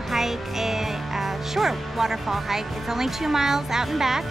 hike a, a short waterfall hike. It's only two miles out and back,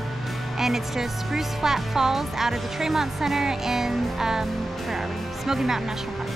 and it's to Spruce Flat Falls out of the Tremont Center in, um, where are we? Smoky Mountain National Park.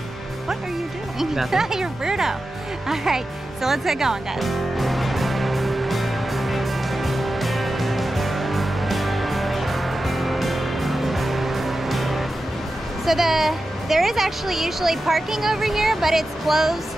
What are you doing? Nothing. You're weirdo. All right, so let's get going, guys. So the there is actually usually parking over here, but it's closed.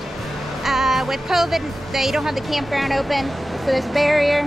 Uh, with COVID, they don't have the campground open, so there's a barrier,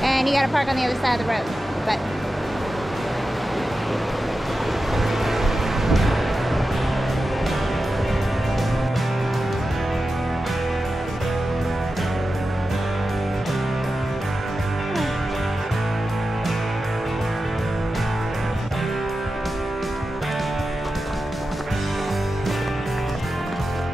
and you got to park on the other side of the road. But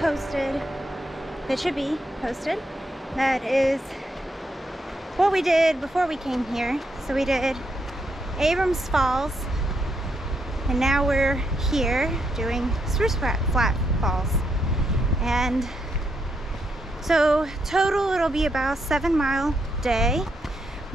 posted, that should be posted, that is what we did before we came here. So we did Abrams Falls, and now we're here doing Spruce Flat Falls. And so total it'll be about seven mile day,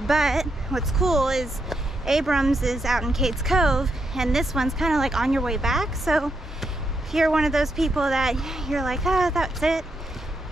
but what's cool is Abrams is out in Cades Cove, and this one's kind of like on your way back. So if you're one of those people that you're like, ah, that's it,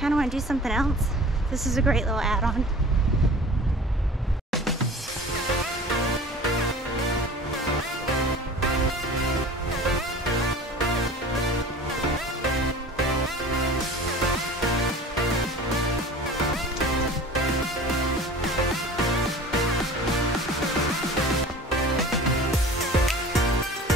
kind of want to do something else, this is a great little add-on.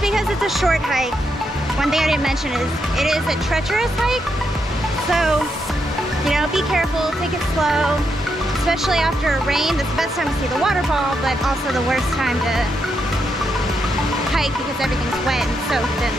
Just because it's a short hike, one thing I didn't mention is it is a treacherous hike. So, you know, be careful, take it slow, especially after a rain. That's the best time to see the waterfall, but also the worst time to hike because everything's wet and soaked and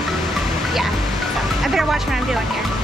yeah. So I better watch what I'm doing here.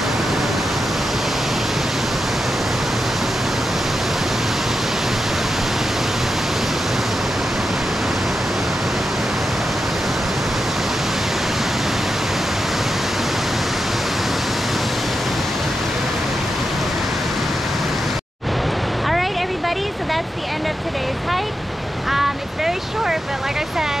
But like I said,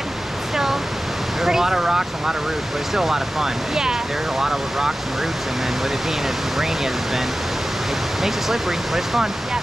still There's pretty... a lot of rocks and a lot of roots, but it's still a lot of fun. It's yeah. Just, there's a lot of rocks and roots, and then with it being as rainy as it's been, it makes it slippery, but it's fun. Yep.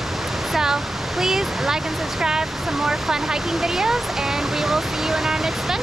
So please like and subscribe for some more fun hiking videos, and we will see you in our next venture.